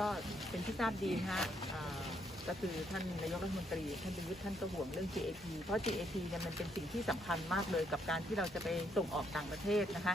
ก็เป็นที่ทราบดีนะฮะก็คือท่านนายกรัฐมนตรีท่านประยุทธ์ท่านก็ห่วงเรื่อง GAP เพราะ GAP เนี่ยมันเป็นสิ่งที่สำคัญมากเลยกับการที่เราจะไปส่งออกต่างประเทศนะคะ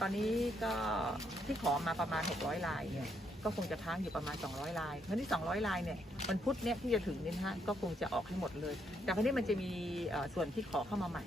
ตอนนี้ก็ที่ขอมาประมาณ 600 ลายเนี่ยก็คงจะค้างอยู่ประมาณ 200 ลาย เพราะที่ 200 ลายเนี่ยวันพุทธเนี่ยที่จะถึงเนี่ยนะฮะก็คงจะออกให้หมดเลย แต่คราวนี้มันจะมีส่วนที่ขอเข้ามาใหม่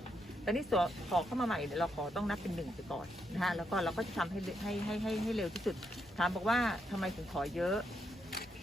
ตอนนี้สวขอเข้ามาใหม่เนี่ยเราขอต้องนับเป็นหนึ่งไปก่อนนะฮะแล้วก็เราก็จะทำให้ให้ให้ให้ให้เร็วที่สุด ถามบอกว่าทำไมถึงขอเยอะ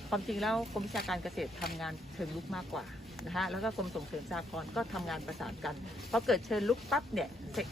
ความจริงแล้วกรมวิชาการเกษตรทำงานเชิงลุกมากกว่านะฮะแล้วก็กรมส่งเสริมสหกรณ์ก็ทำงานประสานกันพอเกิดเชิญลุกปั๊บเนี่ย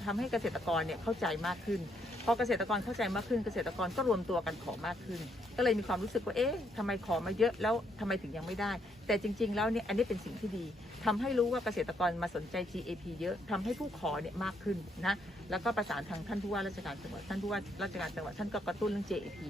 ทำให้เกษตรกรเนี่ยเข้าใจมากขึ้น พอเกษตรกรเข้าใจมากขึ้นเกษตรกรก็รวมตัวกันขอมากขึ้น ก็เลยมีความรู้สึกว่าเอ๊ะทำไมขอมาเยอะแล้วทำไมถึงยังไม่ได้ แต่จริง ๆ แล้วเนี่ยอันนี้เป็นสิ่งที่ดีทำให้รู้ว่าเกษตรกรมาสนใจ GAP เยอะทำให้ผู้ขอเนี่ยมากขึ้นนะแล้วก็ประสานทางท่านผู้ว่าราชการจังหวัดท่านผู้ว่าราชการจังหวัดท่านก็กระตุ้นเรื่อง JAP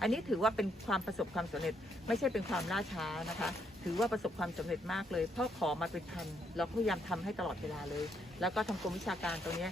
อันนี้ถือว่าเป็นความประสบความสำเร็จ ไม่ใช่เป็นความล่าช้านะคะ ถือว่าประสบความสำเร็จมากเลยเพราะขอมาเป็นพันเราก็พยายามทำให้ตลอดเวลาเลย แล้วก็ทางกรมวิชาการตรงนี้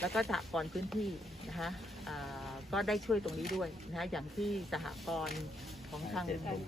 แล้วก็สหกรณ์พื้นที่นะคะอ่าก็ได้ช่วยตรงนี้ด้วยนะคะอย่างที่สหกรณ์ของทางการ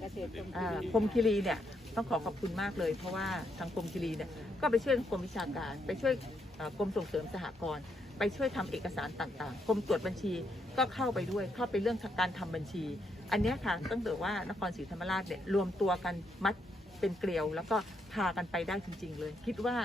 เกษตรกรมอ่าพรหมคีรีเนี่ยต้องขอขอบคุณมากเลย เพราะว่าทางกรมคีรีเนี่ยก็ไปช่วยกรมวิชาการ ไปช่วยเอ่อกรมส่งเสริมสหกรณ์ไปช่วยทำเอกสารต่างๆกรมตรวจบัญชีก็เข้าไปด้วยเข้าไปเรื่องการทำบัญชี อันเนี้ยค่ะต้องถือว่านครศรีธรรมราชเนี่ยรวมตัวกันมัดเป็นเกลียว แล้วก็พากันไปได้จริง ๆ เลย คิดว่า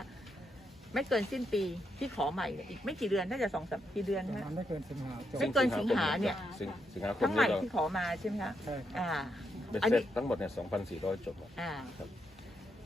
ไม่เกินสิ้นปีที่ขอใหม่เนี่ยอีกไม่กี่เดือนน่าจะสองสามกี่เดือนประนะ มาฮะณไม่เกินสิงหาจบไม่เกินสิงหาเนี่ย สิงสิงหาคมทั้งใหม่นี้เราที่ขอมาใช่ไหมคะใช่ครับอ่า เบ็ดอันเสนี้ ร็จทั้งหมดเนี่ย2,400จบหมด อ่า ครับ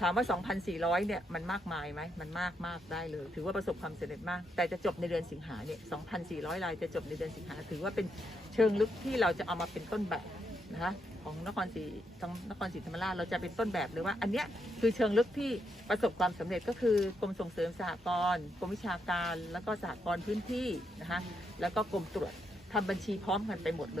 ถามว่า 2,400 เนี่ย มันมากมายไหม มันมากมากได้เลย ถือว่าประสบความสำเร็จมาก แต่จะจบในเดือนสิงหาเนี่ย 2,400รายจะจบในเดือนสิงหา ถือว่าเป็นเชิงลึกที่เราจะเอามาเป็นต้นแบบนะคะ ของนครศรีทางนครศรีธรรมราชเราจะเป็นต้นแบบเลยว่า อันเนี้ยคือเชิงลึกที่ประสบความสำเร็จก็คือกรมส่งเสริมสหกรณ์กรมวิชาการ แล้วก็สหกรณ์พื้นที่นะคะแล้วก็กรมตรวจทำบัญชีพร้อมกันไปหมดเ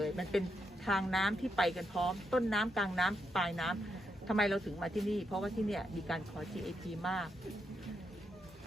ลย มันเป็นทางน้ำที่ไปกันพร้อม ต้นน้ำกลางน้ำปลายน้ำทำไมเราถึงมาที่นี่ เพราะว่าที่เนี่ยมีการขอ GAP มาก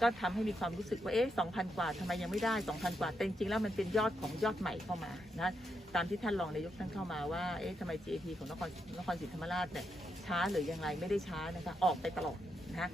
ก็ทำให้มีความรู้สึกว่าเอ๊ะ2,000กว่าทำไมยังไม่ได้2,000กว่าแต่จริงๆแล้วมันเป็นยอดของยอดใหม่เข้ามานะตามที่ท่านรองนายกท่านเข้ามาว่าเอ๊ะทำไม GAP ของนครนครศรีธรรมราชเนี่ยช้าหรือยังไงไม่ได้ช้านะคะออกไปตลอดนะ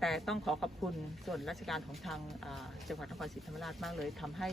แต่ต้องขอขอบคุณส่วนราชการของทางจังหวัดนครศรีธรรมราชมากเลยทำให้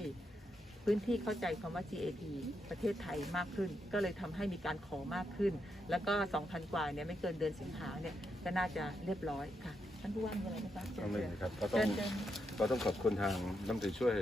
พื้นที่เข้าใจคำว่า GAP ประเทศไทยมากขึ้น ก็เลยทำให้มีการขอมากขึ้น แล้วก็ 2,000 กว่าเนี่ยไม่เกินเดือนสิงหาเนี่ยก็น่าจะเรียบร้อยค่ะ ท่านผู้ว่ามีอะไรไหมคะเชิก็ญไม่เชิญครับก็ต้อเชิงญเชิญก็ต้องขอบคุณทางน้ำตรีช่วย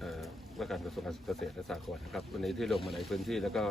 เอ่อว่าการกระทรวงเกษตรและสหกรณ์นะครับวันนี้ที่ลงมาในพื้นที่แล้วก็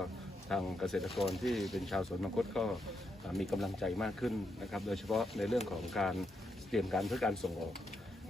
ทางเกษตรกรที่เป็นชาวสวนมังคุดก็อ่ามีกำลังใจมากขึ้นนะครับโดยเฉพาะในเรื่องของการเตรียมการเพื่อการส่งออก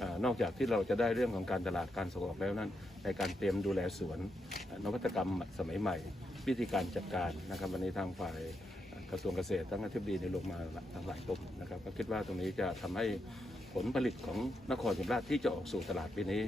อานอกจากที่เราจะได้เรื่องของการตลาดการส่งออกแล้วนั้น ในการเตรียมดูแลสวนอ่านวัตกรรมสมัยใหม่ วิธีการจัดการนะครับวันนี้ทางฝ่าย กระทรวงเกษตรทั้งอธิบดีในยลงมาทั้งหลายกรมนะครับ ก็คิดว่าตรงนี้จะทำให้ผลผลิตของนครศรีธรรมราชที่จะออกสู่ตลาดปีนี้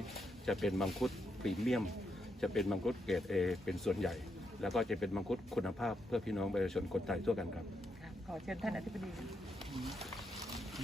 จะเป็นมังคุดพรีเมียม จะเป็นมังคุดเกรดเอเป็นส่วนใหญ่ แล้วก็จะเป็นมังคุดคุณภาพเพื่อพี่น้องประชาชนคนไทยทั่วกันครับค่ะขอเชิญท่านอธิบดี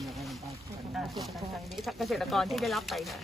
อยากให้มันได้อ่าเกษตรกรนี้เกษตรกรที่ได้รับไปค่ะ